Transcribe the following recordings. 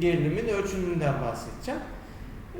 gerilimin ölçümünden bahsedeceğim.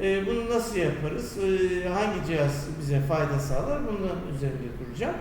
E, bunu nasıl yaparız? E, hangi cihaz bize fayda sağlar? Bunun üzerinde duracağım.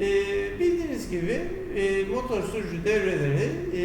E, bildiğiniz gibi e, motor sürücü devreleri e,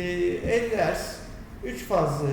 50 Hz 3 fazlı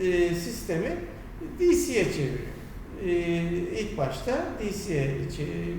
e, sistemi DC'ye çeviriyor. E, ilk başta DC'ye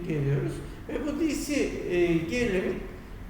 geliyoruz ve bu DC e, gerilimin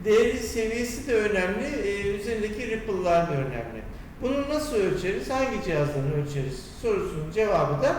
değeri seviyesi de önemli, e, üzerindeki ripple'lar da önemli. Bunu nasıl ölçeriz, hangi cihazdan ölçeriz sorusunun cevabı da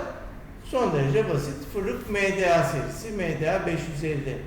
son derece basit. Fırık MDA serisi, MDA 550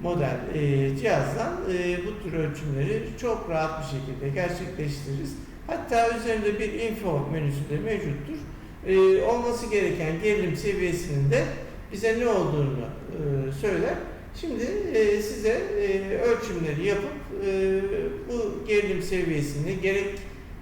model e, cihazdan e, bu tür ölçümleri çok rahat bir şekilde gerçekleştiririz. Hatta üzerinde bir info menüsü de mevcuttur. E, olması gereken gerilim seviyesinin de bize ne olduğunu e, söyler. Şimdi e, size e, ölçümleri yapıp e, bu gerilim seviyesini gerek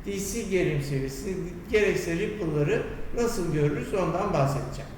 DC gerilim seviyesini gerekse ripple'ları nasıl görürüz ondan bahsedeceğim.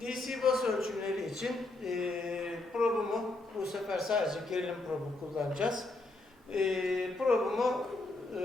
DC bas ölçümleri için e, probumu bu sefer sadece gerilim probu kullanacağız. E, probumu e,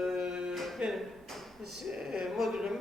benim e, modülüm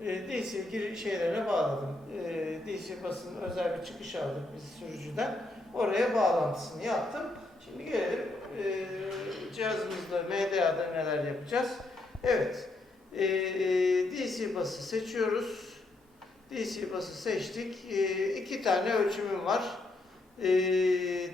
e, DC giri şeylerine bağladım. E, DC basın özel bir çıkış aldık biz sürücüden. Oraya bağlantısını yaptım. Şimdi gelelim e, cihazımızda MDA'da neler yapacağız. Evet. E, DC bası seçiyoruz. DC bası seçtik. E, iki tane ölçümüm var. E,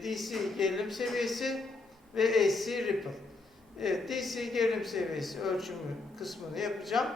DC gerilim seviyesi ve AC ripple. Evet, DC gerilim seviyesi ölçümü kısmını yapacağım.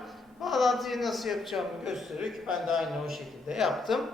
Bağlantıyı nasıl yapacağımı gösteriyor ki ben de aynı o şekilde yaptım.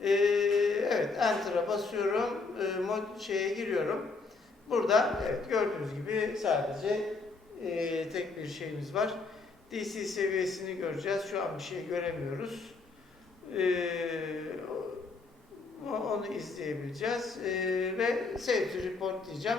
Ee, evet Enter'a basıyorum. Ee, mod şeye giriyorum. Burada evet gördüğünüz gibi sadece e, tek bir şeyimiz var. DC seviyesini göreceğiz. Şu an bir şey göremiyoruz. O- onu izleyebileceğiz. Ee, ve Save to Report diyeceğim.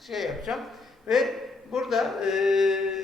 Şey yapacağım. Ve burada eee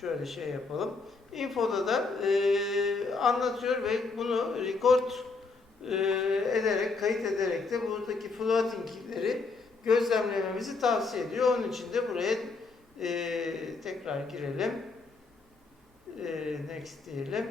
şöyle şey yapalım. Info'da da eee, anlatıyor ve bunu record eee, ederek, kayıt ederek de buradaki floatingleri gözlemlememizi tavsiye ediyor. Onun için de buraya eee, tekrar girelim. Eee, next diyelim.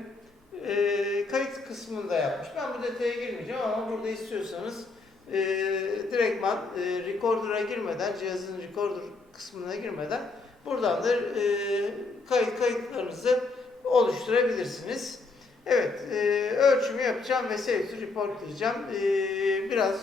Eee, kayıt kısmında yapmış. Ben bu detaya girmeyeceğim ama burada istiyorsanız eee direktman eee, recorder'a girmeden, cihazın recorder kısmına girmeden buradan da eee kayıt kayıtlarınızı oluşturabilirsiniz. Evet, eee, ölçümü yapacağım ve save to report diyeceğim. Eee, biraz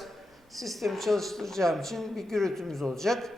sistemi çalıştıracağım için bir gürültümüz olacak.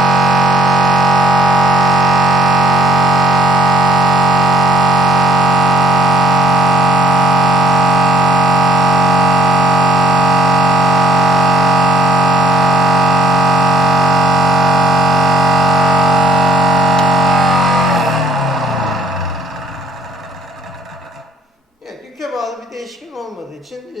Bağlı bir değişken olmadığı için e,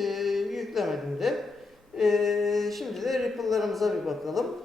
yüklemedim de. E, şimdi de ripple'larımıza bir bakalım.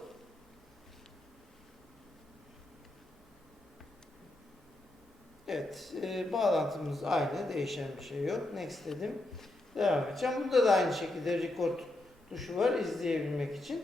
Evet, e, bağlantımız aynı, değişen bir şey yok. Next dedim. Devam edeceğim. Burada da aynı şekilde record tuşu var izleyebilmek için.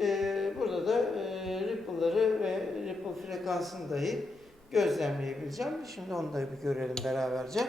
E, burada da e, ripple'ları ve ripple frekansını dahi gözlemleyebileceğim. Şimdi onu da bir görelim beraberce.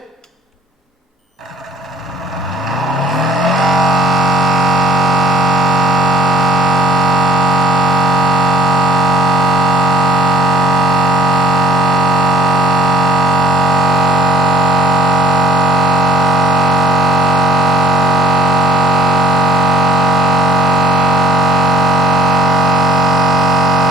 Evet,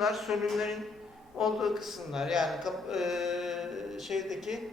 bunlar sönümlerin olduğu kısımlar. Yani kap, e, şeydeki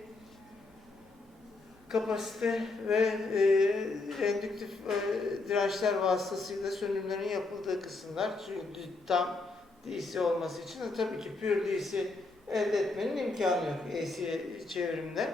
kapasite ve e, endüktif e, dirençler vasıtasıyla sönümlerin yapıldığı kısımlar. Çünkü tam DC olması için de tabii ki pure DC elde etmenin imkanı yok AC çevrimde.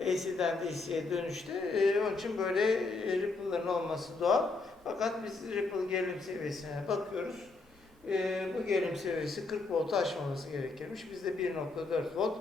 AC'den DC'ye dönüşte. E, onun için böyle e, ripple'ların olması doğal. Fakat biz ripple gerilim seviyesine bakıyoruz. E, bu gerilim seviyesi 40 volt aşmaması gerekirmiş. Bizde 1.4 volt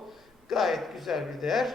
gayet güzel bir değer.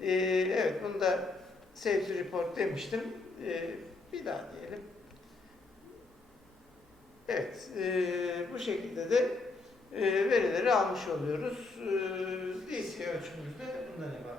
E, evet bunu da save to report demiştim. E, bir daha diyelim. Evet, e, bu şekilde de e, verileri almış oluyoruz. E, DC ölçümümüz de bundan ibaret.